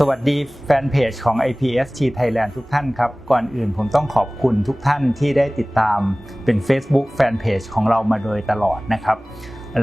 สวัสดีแฟนเพจของ IPST Thailand ทุกท่านครับ ก่อนอื่นผมต้องขอบคุณทุกท่านที่ได้ติดตามเป็น Facebook แฟนเพจของเรามาโดยตลอดนะครับ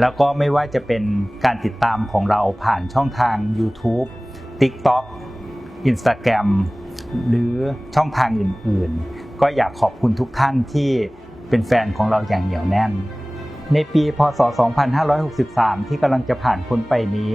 แล้วก็ไม่ว่าจะเป็นการติดตามของเราผ่านช่องทาง YouTube TikTok Instagram หรือช่องทางอื่นๆ ก็อยากขอบคุณทุกท่านที่เป็นแฟนของเราอย่างเหนียวแน่น ในปีพศ 2563 ที่กำลังจะผ่านพ้นไปนี้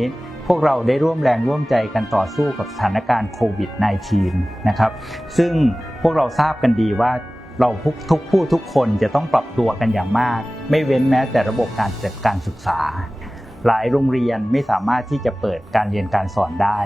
พวกเราได้ร่วมแรงร่วมใจกันต่อสู้กับสถานการณ์โควิด -19 นะครับซึ่งพวกเราทราบกันดีว่าเราทุกผู้ทุกคนจะต้องปรับตัวกันอย่างมาก ไม่เว้นแม้แต่ระบบการจัดการศึกษา หลายโรงเรียนไม่สามารถที่จะเปิดการเรียนการสอนได้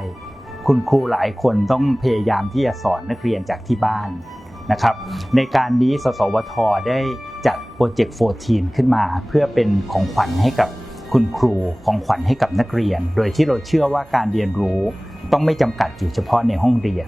คุณครูหลายคนต้องพยายามที่จะสอนนักเรียนจากที่บ้านนะครับในการนี้สสวทได้จัดโปรเจกต์ 14 ขึ้นมา เพื่อเป็นของขวัญให้กับ คุณครูของขวัญให้กับนักเรียน โดยที่เราเชื่อว่าการเรียนรู้ต้องไม่จำกัดอยู่เฉพาะในห้องเรียน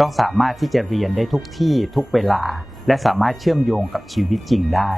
ต้องสามารถที่จะเรียนได้ทุกที่ทุกเวลา และสามารถเชื่อมโยงกับชีวิตจริงได้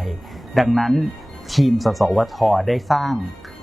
ดังนั้นทีมสสวทได้สร้าง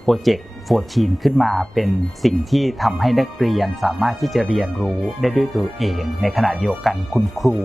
โปรเจกต์14 ขึ้นมาเป็นสิ่งที่ทำให้นักเรียนสามารถที่จะเรียนรู้ได้ด้วยตัวเอง ในขณะเดียวกันคุณครู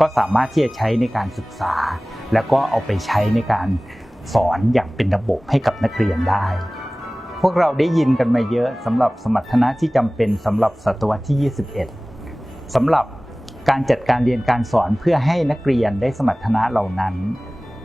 ก็สามารถที่จะใช้ในการศึกษา แล้วก็เอาไปใช้ในการ สอนอย่างเป็นระบบให้กับนักเรียนได้ พวกเราได้ยินกันมาเยอะสำหรับสมรรถนะที่จำเป็นสำหรับศตวรรษที่ 21 สำหรับการจัดการเรียนการสอนเพื่อให้นักเรียนได้สมรรถนะเหล่านั้น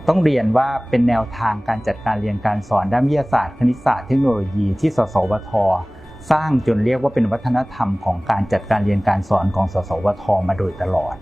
ต้องเรียนว่าเป็นแนวทางการจัดการเรียนการสอนด้านวิทยาศาสตร์ คณิตศาสตร์เทคโนโลยีที่สสวท สร้างจนเรียกว่าเป็นวัฒนธรรมของการจัดการเรียนการสอนของสสวท มาโดยตลอด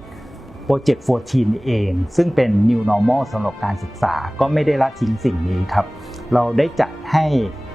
โปรเจกต์ 14 เอง ซึ่งเป็น New Normal สำหรับการศึกษาก็ไม่ได้ละทิ้งสิ่งนี้ครับ เราได้จัดให้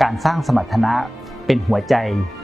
การสร้างสมรรถนะเป็นหัวใจ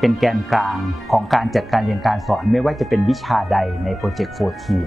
เป็นแกนกลางของการจัดการเรียนการสอนไม่ว่าจะเป็นวิชาใดในโปรเจกต์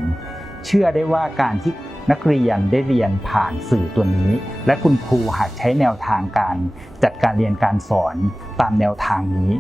14 เชื่อได้ว่าการที่นักเรียนได้เรียนผ่านสื่อตัวนี้ และคุณครูหากใช้แนวทางการจัดการเรียนการสอนตามแนวทางนี้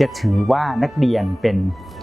จะถือว่านักเรียนเป็น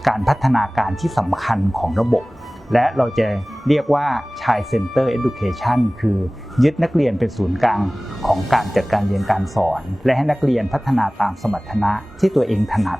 การพัฒนาการที่สำคัญของระบบ และเราจะเรียกว่า Child Center Education คือยึดนักเรียนเป็นศูนย์กลางของการจัดการเรียนการสอน และให้นักเรียนพัฒนาตามสมรรถนะที่ตัวเองถนัด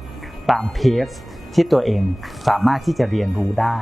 ตามเพสที่ตัวเองสามารถที่จะเรียนรู้ได้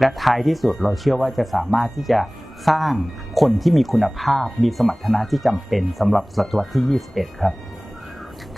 และท้ายที่สุดเราเชื่อว่าจะสามารถที่จะสร้างคนที่มีคุณภาพมีสมรรถนะที่จำเป็นสำหรับศตวรรษที่ 21 ครับ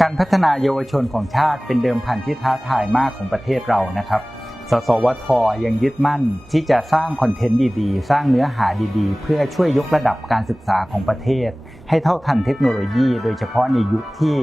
การพัฒนาเยาวชนของชาติเป็นเดิมพันที่ท้าทายมากของประเทศเรานะครับ สสวทยังยึดมั่นที่จะสร้างคอนเทนต์ดีๆ สร้างเนื้อหาดีๆ เพื่อช่วยยกระดับการศึกษาของประเทศ ให้เท่าทันเทคโนโลยี โดยเฉพาะในยุคที่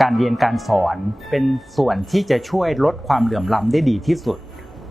การเรียนการสอน เป็นส่วนที่จะช่วยลดความเหลื่อมล้ำได้ดีที่สุด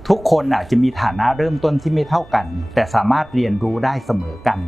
ทุกคนอาจจะมีฐานะเริ่มต้นที่ไม่เท่ากัน แต่สามารถเรียนรู้ได้เสมอกัน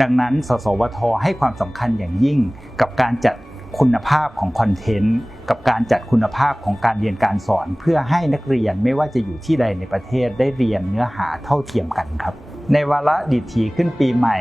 ดังนั้น สสวทให้ความสำคัญอย่างยิ่ง กับการจัดคุณภาพของคอนเทนต์ กับการจัดคุณภาพของการเรียนการสอน เพื่อให้นักเรียนไม่ว่าจะอยู่ที่ใดในประเทศได้เรียนเนื้อหาเท่าเทียมกันครับ ในวาระดีทีขึ้นปีใหม่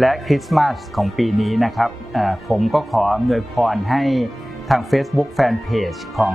และคริสต์มาสของปีนี้นะครับผมก็ขออำนวยพรให้ทาง Facebook Fanpage ของ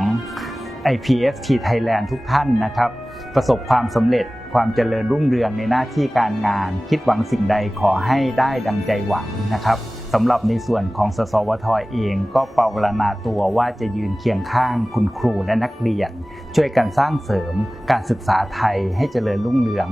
IPST Thailand ทุกท่านนะครับ ประสบความสำเร็จความเจริญรุ่งเรืองในหน้าที่การงาน คิดหวังสิ่งใดขอให้ได้ดังใจหวังนะครับ สำหรับในส่วนของสสวทเองก็ปรารณาตัวว่าจะยืนเคียงข้างคุณครูและนักเรียน ช่วยกันสร้างเสริมการศึกษาไทยให้เจริญรุ่งเรือง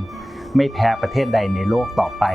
ไม่แพ้ประเทศใดในโลกต่อไป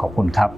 ขอบคุณครับ